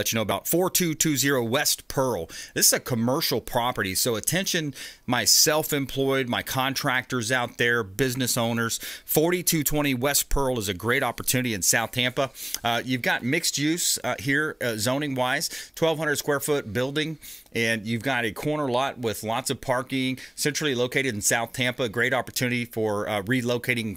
let you know about 4220 West Pearl. This is a commercial property, so attention, my self employed, my contractors out there, business owners. 4220 West Pearl is a great opportunity in South Tampa. Uh, you've got mixed use uh, here, uh, zoning wise, 1,200 square foot building and you've got a corner lot with lots of parking, centrally located in South Tampa. Great opportunity for uh, relocating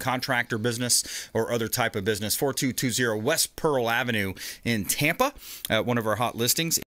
contractor business or other type of business. 4220 West Pearl Avenue in Tampa, uh, one of our hot listings.